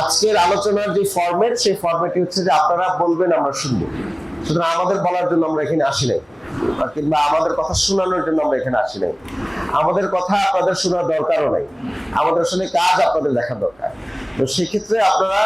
আজকের আলোচনার যে ফরম্যাট সেই ফরম্যাটটি হচ্ছে যে আপনারা বলবেন, আমরা শুনব। সুতরাং আমাদের বলার জন্য আমরা এখানে আসি নাই। কিংবা আমাদের কথা শোনানোর জন্য আমরা এখানে আসি নাই। আমাদের কথা আপনাদের শোনার দরকারও নাই। আমাদের আসলে কাজ আপনাদের দেখার দরকার। তো সেক্ষেত্রে আপনারা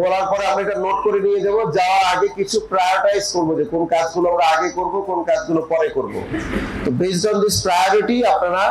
বলার পরে আমরা এটা নোট করে নিয়ে যাব। যাওয়ার আগে কিছু প্রায়োরিটাইজ করব যে কোন কাজগুলো আমরা আগে করব, কোন কাজগুলো পরে করব। তো বেসড অন দিস প্রায়োরিটি আপনারা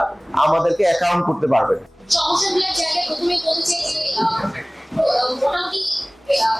আমাদেরকে অ্যাকাউন্ট করতে পারবেন। সমস্যাগুলোর জায়গায় প্রথমে বলতে যে মোটামুটি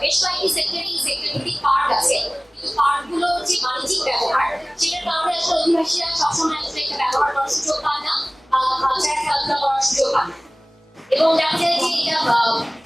বেশ কয়েকটি সেক্টরে সেক্টরিটি পার্ক আছে কিন্তু যে বাণিজ্যিক ব্যবহার সেটার কারণে আসলে অধিবাসীরা সবসময় আসলে এটা ব্যবহার করার সুযোগ পান না কালচার খেলাধুলা করার সুযোগ পান না এবং দেখা যায় যে এটা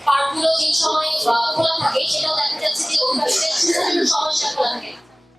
পার্কগুলো যে সময় খোলা থাকে, সেটাও দেখা যাচ্ছে যে অধিবাসীদের সমস্যা খোলা থাকে।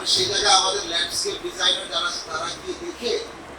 তাহলে সেই আমাদের ল্যান্ডস্কেপ ডিজাইনার যারা তারা গিয়ে দেখে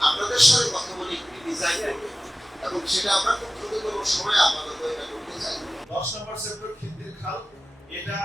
আপনাদের সাথে কথা বলে একটি ডিজাইন করবে। এবং সেটা আমরা খুব দ্রুততম সময়ে আপাতত এটা করতে চাই। দশ নম্বর সেক্টর খিদ্দির খাল। এটা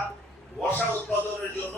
বর্ষা উৎপাদনের জন্য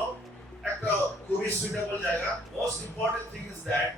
একটা খুবই সুইটেবল জায়গা। Most important thing is that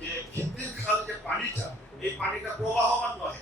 যে খিদ্দির খাল যে পানিটা এই পানিটা প্রবাহমান নয়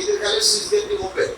ঈদের কালের সুইচ গেটটি ওপেন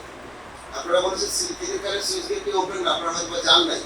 আপনারা বলেছেন ঈদের কালের সুইচ গেটটি ওপেন আপনারা হয়তো জান নাই।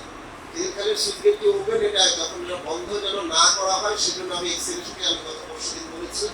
সুইচ গেটটি ওপেন এটা যখন এটা বন্ধ যেন না করা হয়, সেজন্য আমি এক্সেলেন্সকে আমি গত পরশু বলেছি।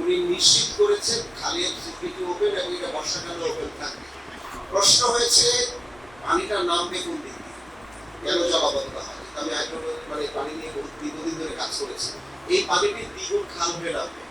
উনি নিশ্চিত করেছেন খালি সুইচ ওপেন এবং এটা বর্ষাকালে ওপেন থাকবে। প্রশ্ন হয়েছে, পানিটা নামবে কোন দিক? কেন জলাবদ্ধ হয়? আমি হাইড্রো মানে পানি নিয়ে দীর্ঘদিন ধরে কাজ করেছি। এই পানিটি দ্বিগুণ খাল হয়ে নামবে।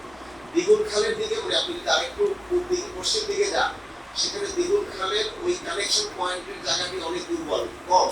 দ্বিগুণ খালের দিকে মানে আপনি যদি আরেকটু পূর্ব দিকে, পশ্চিম দিকে যান, সেখানে দ্বিগুণ খালের ওই কানেকশন পয়েন্টের জায়গাটি অনেক দুর্বল, কম।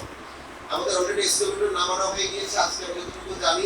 আমাদের অলরেডি এক্সকিউটিভ নামানো হয়ে গিয়েছে, আজকে আমি যতটুকু জানি।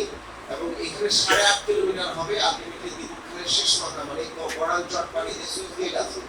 এবং এখানে সাড়ে আট কিলোমিটার হবে আলটিমেটলি দ্বিগুণ শেষ মাথা মানে বড়াঞ্চল পানি যে সুইচ গেট আছে,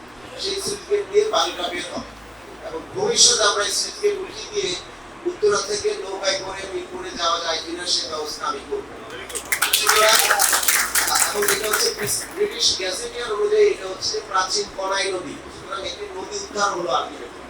সেই সুইচ গেট দিয়ে পানিটা বের হবে। এবং ভবিষ্যতে আমরা এই সুইচ গেট উঠিয়ে দিয়ে উত্তরা থেকে নৌকায় করে মিরপুরে যাওয়া যায় কিনা সে ব্যবস্থা আমি করব। এখন এটা হচ্ছে ব্রিটিশ গ্যাজেটিয়ার অনুযায়ী এটা হচ্ছে প্রাচীন কনাই নদী। সুতরাং একটি নদী উদ্ধার হলো আলটিমেটলি।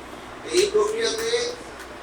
এই প্রক্রিয়াতে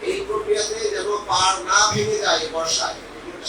এই প্রক্রিয়াতে যেন পার না ভেঙে যায় বর্ষায়।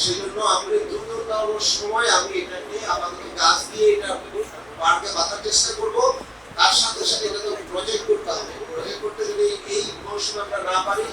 সেজন্য আমি দ্রুততম সময় আমি এটা নিয়ে আপাতত গাছ দিয়ে এটা পার্কে বাঁধার চেষ্টা করব। তার সাথে সাথে এটা তো প্রজেক্ট করতে হবে। প্রজেক্ট করতে যদি এই মৌসুমে আমরা না পারি,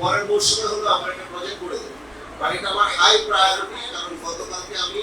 পরের মৌসুমে হলো আমরা একটা প্রজেক্ট করে দেবো। বাড়িটা আমার হাই প্রায়োরিটি কারণ গতকালকে আমি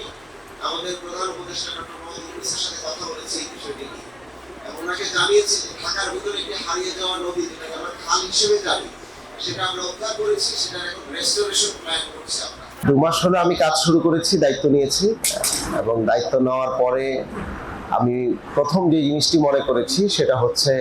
আমাদের প্রধান উপদেষ্টা ডক্টর মোহাম্মদ সাথে কথা বলেছি এই বিষয়টি নিয়ে। ওনাকে জানিয়েছি ঢাকার ভিতরে একটি হারিয়ে যাওয়া নদী, যেটাকে আমরা খাল হিসেবে জানি দু মাস হলো আমি কাজ শুরু করেছি, দায়িত্ব নিয়েছি এবং দায়িত্ব নেওয়ার পরে আমি প্রথম যে জিনিসটি মনে করেছি সেটা হচ্ছে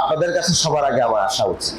আপনাদের কাছে সবার আগে আমার আসা উচিত।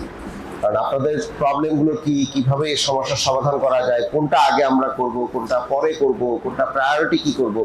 কারণ আপনাদের প্রবলেমগুলো কি, কীভাবে এই সমস্যার সমাধান করা যায়, কোনটা আগে আমরা করব, কোনটা পরে করব, কোনটা প্রায়োরিটি কি করব,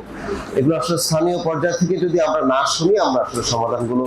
এগুলো আসলে স্থানীয় পর্যায় থেকে যদি আমরা না শুনি, আমরা আসলে সমাধানগুলো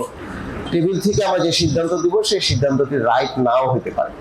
টেবিল থেকে আমরা যে সিদ্ধান্ত দিব, সেই সিদ্ধান্তটি রাইট নাও হতে পারে।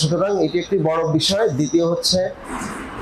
সুতরাং এটি একটি বড় বিষয়। দ্বিতীয় হচ্ছে,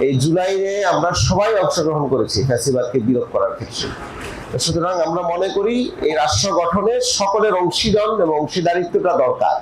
এই জুলাইয়ে আমরা সবাই অংশগ্রহণ করেছি ফ্যাসিবাদকে বিরোধ করার ক্ষেত্রে। সুতরাং আমরা মনে করি, এই রাষ্ট্র গঠনে সকলের অংশীদার এবং অংশীদারিত্বটা দরকার।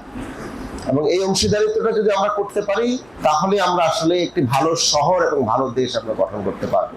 এবং এই অংশীদারিত্বটা যদি আমরা করতে পারি, তাহলে আমরা আসলে একটি ভালো শহর এবং ভালো দেশ আমরা গঠন করতে পারব।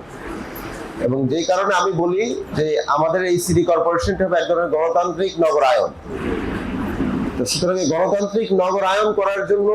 এবং যেই কারণে আমি বলি যে আমাদের এই সিটি কর্পোরেশনটা হবে এক ধরনের গণতান্ত্রিক নগরায়ন। তো সুতরাং এই গণতান্ত্রিক নগরায়ন করার জন্য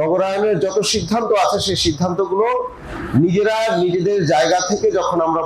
নগরায়নের যত সিদ্ধান্ত আছে, সেই সিদ্ধান্তগুলো নিজেরা নিজেদের জায়গা থেকে যখন আমরা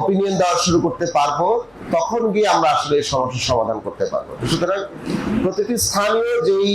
অপিনিয়ন দেওয়া শুরু করতে পারব তখন গিয়ে আমরা আসলে সমস্যার সমাধান করতে পারব। সুতরাং প্রতিটি স্থানীয় যেই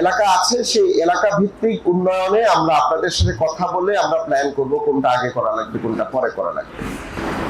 এলাকা আছে, সেই এলাকা ভিত্তিক উন্নয়নে আমরা আপনাদের সাথে কথা বলে আমরা প্ল্যান করব কোনটা আগে করা লাগবে, কোনটা পরে করা লাগবে।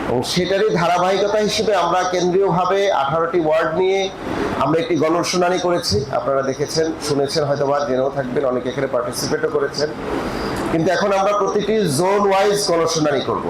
এবং সেটারই ধারাবাহিকতা হিসেবে আমরা কেন্দ্রীয়ভাবে আঠারোটি ওয়ার্ড নিয়ে আমরা একটি গণশুনানি করেছি। আপনারা দেখেছেন, শুনেছেন হয়তো বা জেনেও থাকবেন, অনেকে এখানে পার্টিসিপেটও করেছেন। কিন্তু এখন আমরা প্রতিটি জোন ওয়াইজ গণশুনানি করব।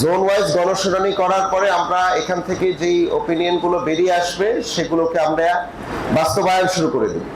জোন ওয়াইজ গণশুনানি করার পরে আমরা এখান থেকে যেই ওপিনিয়নগুলো বেরিয়ে আসবে, সেগুলোকে আমরা বাস্তবায়ন শুরু করে দিই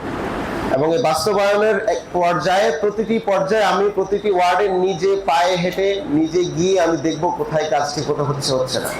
এবং এই বাস্তবায়নের এক পর্যায়ে, প্রতিটি পর্যায়ে আমি প্রতিটি ওয়ার্ডে নিজে পায়ে হেঁটে নিজে গিয়ে আমি দেখব কোথায় কাজ ঠিক মতো হচ্ছে হচ্ছে না।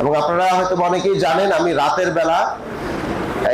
এবং আপনারা হয়তো অনেকেই জানেন, আমি রাতের বেলা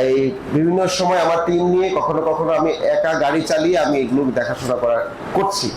এই বিভিন্ন সময় আমার টিম নিয়ে কখনো কখনো আমি একা গাড়ি চালিয়ে আমি এগুলো দেখাশোনা করা করছি।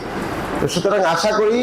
তো সুতরাং আশা করি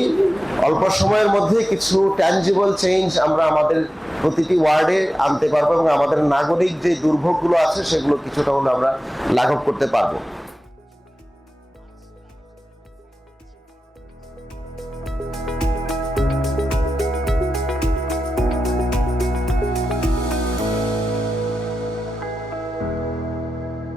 অল্প সময়ের মধ্যে কিছু ট্যাঞ্জিবল চেঞ্জ আমরা আমাদের প্রতিটি ওয়ার্ডে আনতে পারব এবং আমাদের নাগরিক যে দুর্ভোগগুলো আছে সেগুলো কিছুটা হলে আমরা লাঘব করতে পারব।